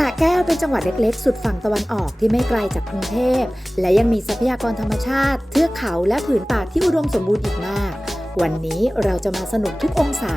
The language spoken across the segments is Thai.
ระแก้วเป็นจังหวัดเล็กๆ สุดฝั่งตะวันออกที่ไม่ไกลจากกรุงเทพ และยังมีทรัพยากรธรรมชาติ เทือกเขาและผืนป่าที่อุดมสมบูรณ์อีกมาก วันนี้เราจะมาสนุกทุกองศา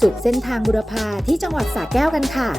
สุดเส้นทางบุรพาที่จังหวัดสระแก้วกันค่ะ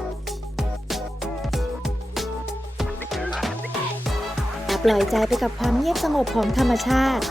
ปล่อยใจไปกับความเงียบสงบของธรรมชาติ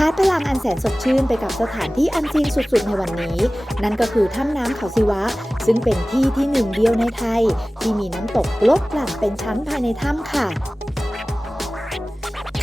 ชาร์จพลังอันแสนสดชื่นไปกับสถานที่อันซีนสุดๆ ในวันนี้ นั่นก็คือถ้ำน้ำเขาศิวะ ซึ่งเป็นที่ที่หนึ่งเดียวในไทย ที่มีน้ำตกลดหลั่นเป็นชั้นภายในถ้ำค่ะ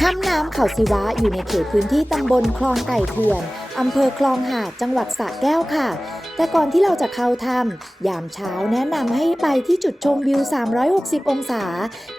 ถ้ำน้ำเขาศิวะอยู่ในเขตพื้นที่ตำบลคลองไก่เถื่อนอำเภอคลองหาดจังหวัดสระแก้วค่ะ แต่ก่อนที่เราจะเข้าถ้ำยามเช้าแนะนำให้ไปที่จุดชมวิว 360 องศา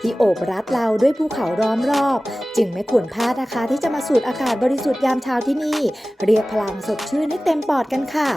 ที่โอบรัดเราด้วยภูเขาล้อมรอบ จึงไม่ควรพลาดนะคะ ที่จะมาสูดอากาศบริสุทธิ์ยามเช้าที่นี่ เรียกพลังสดชื่นให้เต็มปอดกันค่ะ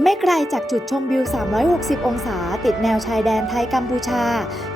ไม่ไกลจากจุดชมวิว 360 องศา ติดแนวชายแดนไทยกัมพูชา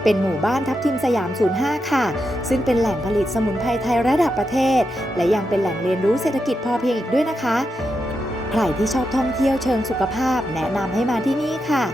เป็นหมู่บ้านทับทิมสยาม 05 ค่ะ ซึ่งเป็นแหล่งผลิตสมุนไพรไทยระดับประเทศ และยังเป็นแหล่งเรียนรู้เศรษฐกิจพอเพียงอีกด้วยนะคะ ใครที่ชอบท่องเที่ยวเชิงสุขภาพแนะนำให้มาที่นี่ค่ะ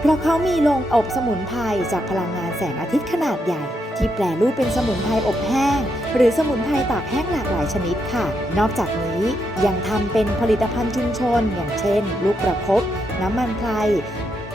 เพราะเขามีโรงอบสมุนไพรจากพลังงานแสงอาทิตย์ขนาดใหญ่ ที่แปรรูปเป็นสมุนไพรอบแห้ง หรือสมุนไพรตากแห้งหลากหลายชนิดค่ะ นอกจากนี้ยังทำเป็นผลิตภัณฑ์ชุมชน อย่างเช่น ลูกประคบน้ำมันไพร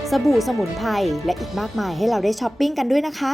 สบู่สมุนไพรและอีกมากมายให้เราได้ช้อปปิ้งกันด้วยนะคะ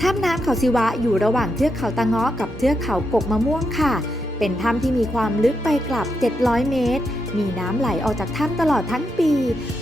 ถ้ำน้ำเขาศิวะอยู่ระหว่างเทือกเขาตะเงาะกับเทือกเขากกมะม่วงค่ะ เป็นถ้ำที่มีความลึกไปกลับ 700 เมตร มีน้ำไหลออกจากถ้ำตลอดทั้งปี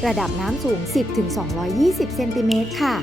ระดับน้ำสูง 10-220 เซนติเมตรค่ะ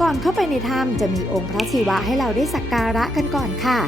ก่อนเข้าไปในถ้ำจะมีองค์พระศิวะให้เราได้สักการะกันก่อนค่ะ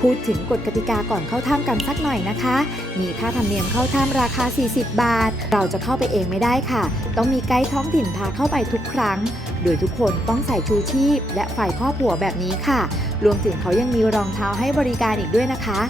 พูดถึงกฎกติกาก่อนเข้าถ้ำกันสักหน่อยนะคะ มีค่าธรรมเนียมเข้าถ้ำราคา 40 บาท เราจะเข้าไปเองไม่ได้ค่ะ ต้องมีไกด์ท้องถิ่นพาเข้าไปทุกครั้ง โดยทุกคนต้องใส่ชูชีพ และฝ่ายครอบหัวแบบนี้ค่ะ รวมถึงเขายังมีรองเท้าให้บริการอีกด้วยนะคะ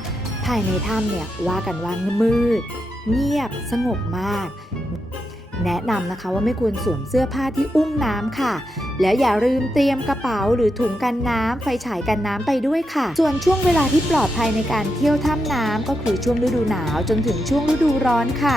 ายในถ้ำเนี่ยว่ากันว่ามืด เงียบสงบมาก แนะนำนะคะว่าไม่ควรสวมเสื้อผ้าที่อุ้มน้ำค่ะ แล้วอย่าลืมเตรียมกระเป๋าหรือถุงกันน้ำไฟฉายกันน้ำไปด้วยค่ะ ส่วนช่วงเวลาที่ปลอดภัยในการเที่ยวถ้ำน้ำก็คือช่วงฤดูหนาวจนถึงช่วงฤดูร้อนค่ะ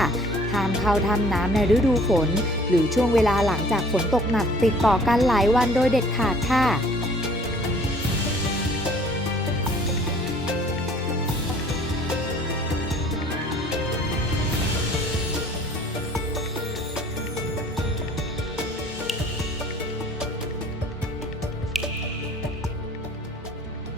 ห้ามเข้าถ้ำน้ำในฤดูฝน หรือช่วงเวลาหลังจากฝนตกหนักติดต่อกันหลายวันโดยเด็ดขาดค่ะ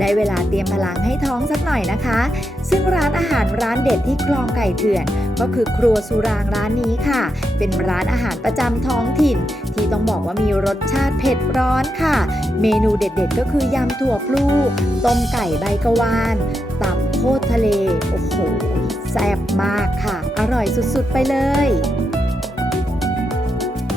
ได้เวลาเตรียมพลังให้ท้องสักหน่อยนะคะ ซึ่งร้านอาหารร้านเด็ดที่คลองไก่เถื่อน ก็คือครัวสุรางร้านนี้ค่ะ เป็นร้านอาหารประจำท้องถิ่น ที่ต้องบอกว่ามีรสชาติเผ็ดร้อนค่ะ เมนูเด็ดๆ ก็คือยำถั่วพลูต้มไก่ใบกะวานตับโคตรทะเล โอ้โหแซ่บมากค่ะ อร่อยสุดๆไปเลย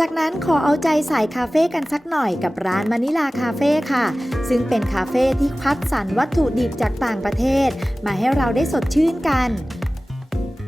จากนั้นขอเอาใจสายคาเฟ่กันสักหน่อยกับร้านมานิลาคาเฟ่ค่ะ ซึ่งเป็นคาเฟ่ที่คัดสรรวัตถุดิบจากต่างประเทศ มาให้เราได้สดชื่นกัน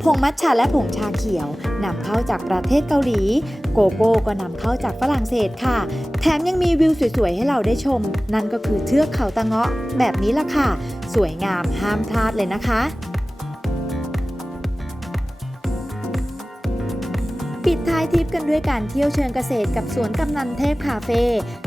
ผงมัทฉะและผงชาเขียวนำเข้าจากประเทศเกาหลี โกโก้ก็นำเข้าจากฝรั่งเศสค่ะ แถมยังมีวิวสวยๆ ให้เราได้ชม นั่นก็คือเทือกเขาตะเงาะแบบนี้ล่ะค่ะ สวยงามห้ามพลาดเลยนะคะ ปิดท้ายทริปกันด้วยการเที่ยวเชิงเกษตรกับสวนกำนันเทพคาเฟ่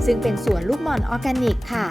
ซึ่งเป็นสวนลูกหม่อนออร์แกนิกค่ะ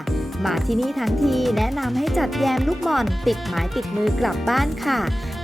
มาที่นี่ทั้งทีแนะนำให้จัดแยมลูกหม่อน ติดไม้ติดมือกลับบ้านค่ะ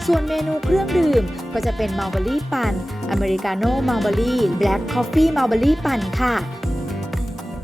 ส่วนเมนูเครื่องดื่มก็จะเป็นมัลเบอรี่ปั่น อเมริกาโน่มัลเบอรี่แบล็กคอฟฟี่มัลเบอรี่ปั่นค่ะ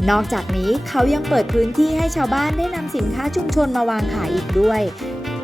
นอกจากนี้เขายังเปิดพื้นที่ให้ชาวบ้านได้นำสินค้าชุมชนมาวางขายอีกด้วย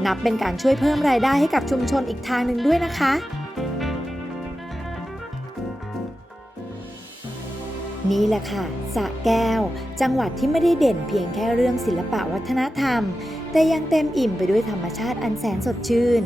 นับเป็นการช่วยเพิ่มรายได้ให้กับชุมชนอีกทางหนึ่งด้วยนะคะ นี่แหละค่ะสะแก้ว จังหวัดที่ไม่ได้เด่นเพียงแค่เรื่องศิลปะวัฒนธรรม แต่ยังเต็มอิ่มไปด้วยธรรมชาติอันแสนสดชื่น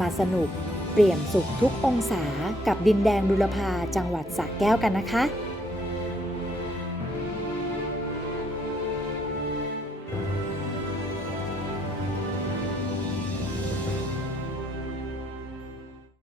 มาสนุกเปลี่ยมสุขทุกองศากับดินแดนบุรพาจังหวัดสะแก้วกันนะคะ